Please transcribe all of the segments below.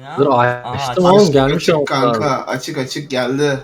Ya. Dur Aha, açtım aç- oğlum Açık gelmiş açık o kanka. Açık açık geldi.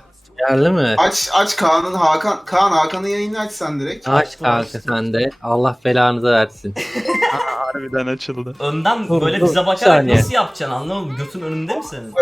Geldi mi? Aç aç Kaan'ın Hakan. Kaan Hakan'ın yayını aç sen direkt. Aç kanka sen de. Allah belanızı versin. Harbiden açıldı. Önden Dur, böyle dur, bize bir bakarak saniye. nasıl yapacaksın anlamadım. Götün önünde mi senin?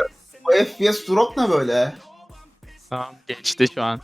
Bu FPS drop ne böyle? Tamam geçti şu an.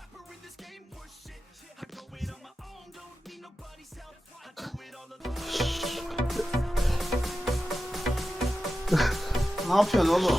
Ne yapıyorsun oğlum?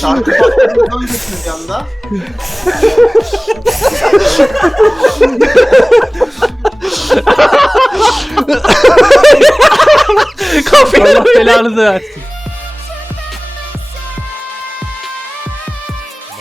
Şarkı patlatmadan geçsin bir anda. Allah belanızı versin.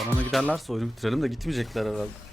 Banana giderlerse oyunu bitirelim de gitmeyecekler herhalde.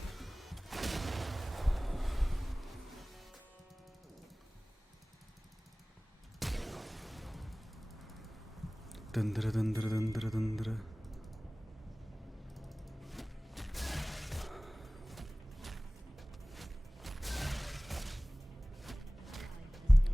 Dındırı dındırı dındırı dındırı.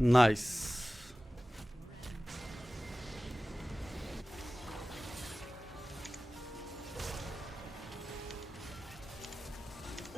Nice.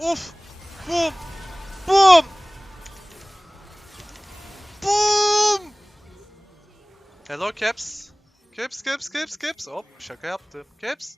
Uf! Bum! Bum! Bum! Hello Caps. Caps, Caps, Caps, Caps. Hop şaka yaptım. Caps.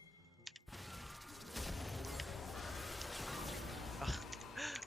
Ah,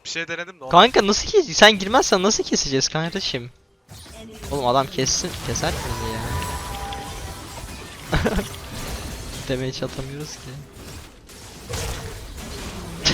Bir şey denedim de. Kanka nasıl kes? Sen girmezsen nasıl keseceğiz kardeşim? Oğlum adam kessin, keser bizi ya. Hiç atamıyoruz ki.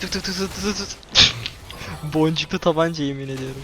tık tık tık tık tık. Boncuklu tabanca yemin ediyorum.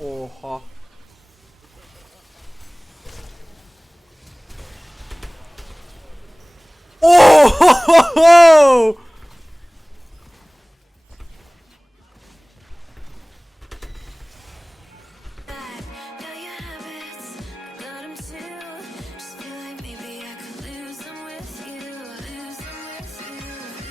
Oha.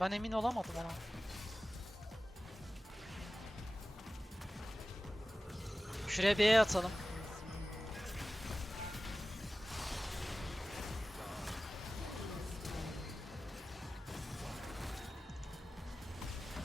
Ben emin olamadım ona. Şuraya bir E atalım.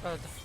Öldü.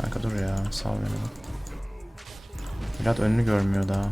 Kanka dur ya sal beni. Vlad önünü görmüyor daha.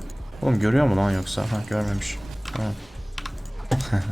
Oğlum görüyor mu lan yoksa? Ha görmemiş. Tamam.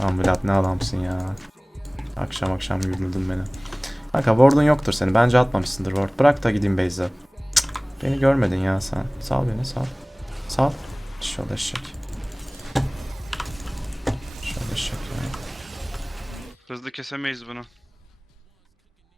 Lan Vlad ne adamsın ya. Akşam akşam yürüdün beni. Kanka ward'un yoktur seni. Bence atmamışsındır ward. Bırak da gideyim base'e. Beni görmedin ya sen. Sal beni sal. Sal. Şöyle eşek. Şöyle eşek ya. Hızlı kesemeyiz bunu.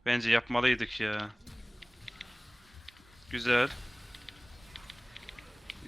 Bence yapmalıydık ya. Güzel.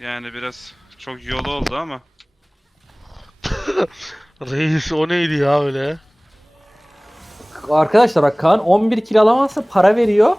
Yani biraz çok yolu oldu ama. Reis o neydi ya öyle? Arkadaşlar bak Kaan 11 kill alamazsa para veriyor.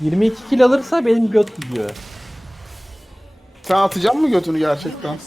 22 kill alırsa benim göt gidiyor. Sen atacak mı götünü gerçekten?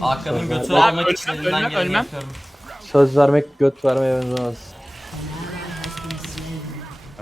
Hakan'ın götü Ölmem, almak için ölmem, elinden ölmem, geleni ölmem. yapıyorum. Söz vermek göt vermeye benzemez.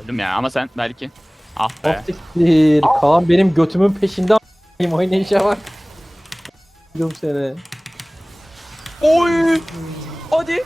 Öldüm ya ama sen belki. Ah be. Optiktir. Kaan benim götümün peşinde a**ayım oynayışa bak. Biliyorum seni. Oy! Hadi.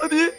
Hadi.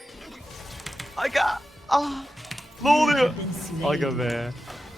Aga. Ah. Ne oluyor? Aga be.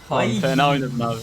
Ay. Fena oynadın abi.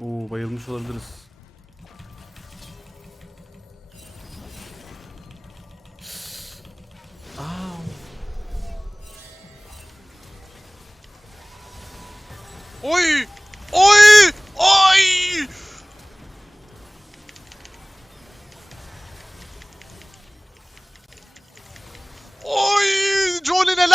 Oo bayılmış olabiliriz.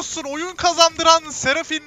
Diyorsun? Oyun kazandıran Serafin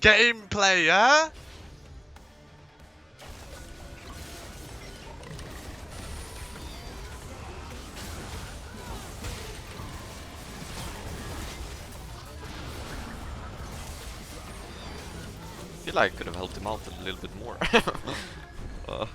gameplay ya. feel like I could have helped him out a little bit more. uh.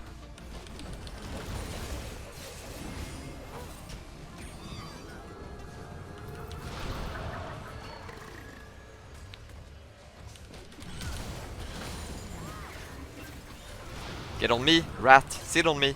Get on me, rat. Sit on me.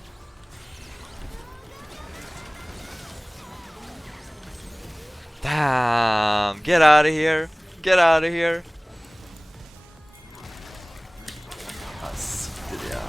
Damn! Get out of here! Get out of here! Siktir ya.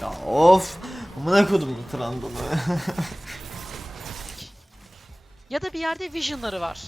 Ya of. Amına kodum Trundle'ı. Ya da bir yerde visionları var.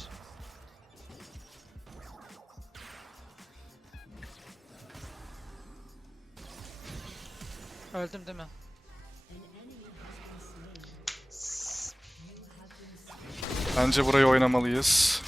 Öldüm değil mi? Bence burayı oynamalıyız.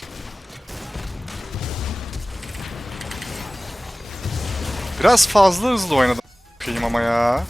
Biraz fazla hızlı oynadım a**ayım ama ya.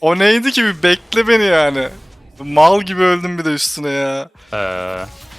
o neydi ki bir bekle beni yani. Mal gibi öldüm bir de üstüne ya. Ee,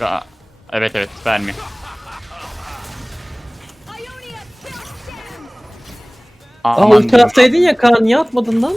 ya- evet evet vermiyor. Aa Aman ulti atsaydın ya Kaan niye atmadın lan?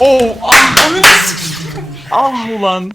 Oh! Ah! ah ulan!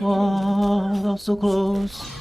Oh, that was so close.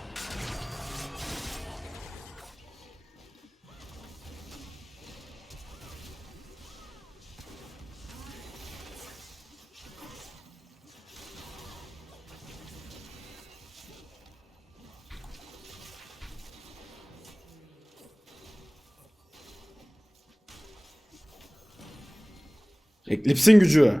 Eclipse'in gücü.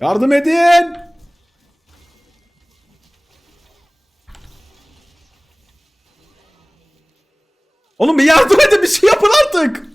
Yardım edin! Oğlum bir yardım edin bir şey yapın artık.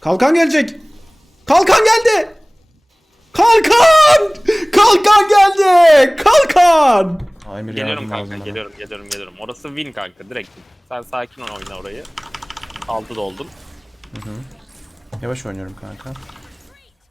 Kalkan gelecek. Kalkan geldi. Kalkan! Kalkan geldi. Kalkan! Aymir Geliyorum yardım kanka, lazım bana. geliyorum, geliyorum, geliyorum. Orası win kanka, direkt. Sen sakin ol oyna orayı. Altı doldum. Hı hı. Yavaş oynuyorum kanka.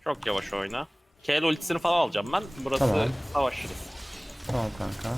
Çok yavaş oyna. KL ultisini falan alacağım ben. Burası Tamam. savaşırız. Tamam kanka.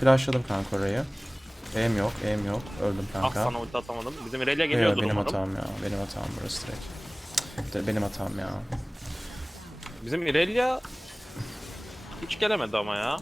Flashladım kanka orayı. Aim yok, aim yok. Öldüm Ah kanka. sana ulti atamadım. Bizim Irelia Yo, geliyordur benim umarım. hatam ya. Benim hatam burası direkt. Cık, Benim hatam ya. Bizim Irelia hiç gelemedi ama ya.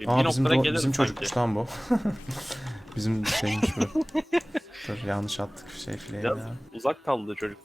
Bir, Aa bir bizim, gelir bizim çocukmuş lan bu. bizim şeymiş bu. Dur yanlış attık şey fileyi Biraz ya. uzak kaldı çocuk.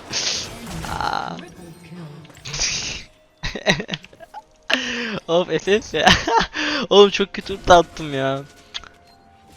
of FF ya. Oğlum çok kötü attım ya.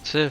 Tüh.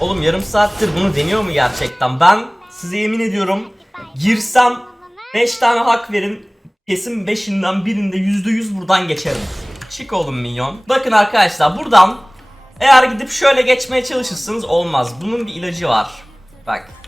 Oğlum yarım saattir bunu deniyor mu gerçekten? Ben size yemin ediyorum girsem 5 tane hak verin kesin 5'inden birinde %100 buradan geçerim. Çık oğlum minyon. Bakın arkadaşlar buradan eğer gidip şöyle geçmeye çalışırsanız olmaz. Bunun bir ilacı var. Bak.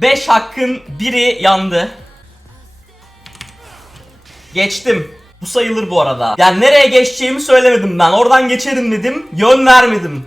5 hakkın biri yandı. Geçtim. Bu sayılır bu arada. Yani nereye geçeceğimi söylemedim ben. Oradan geçerim dedim. Yön vermedim.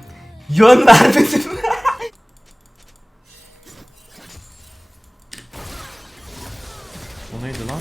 Yön vermedim. O neydi lan?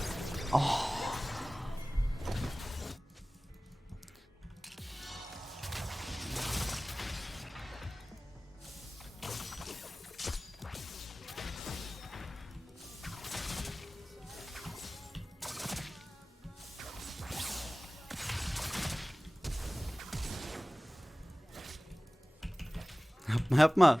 Yapma yapma.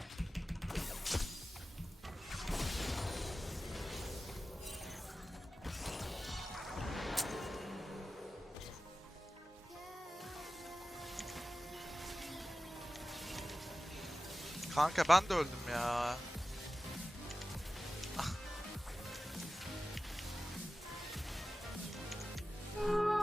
Kanka ben de öldüm ya.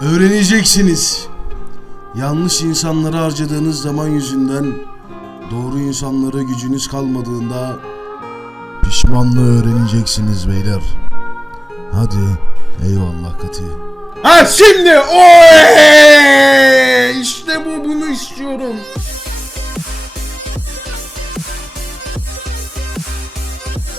Öğreneceksiniz. Yanlış insanları harcadığınız zaman yüzünden doğru insanlara gücünüz kalmadığında pişmanlığı öğreneceksiniz beyler. Hadi eyvallah Kati. Ha şimdi oy! İşte bu bunu istiyorum.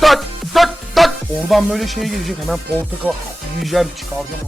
Tak tak tak. Oradan böyle şey gelecek hemen portakal yiyeceğim çıkaracağım.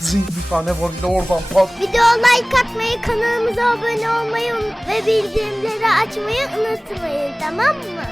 Zing bir tane var de oradan pat. Video like atmayı, kanalımıza abone olmayı ve bildirimleri açmayı unutmayın tamam mı?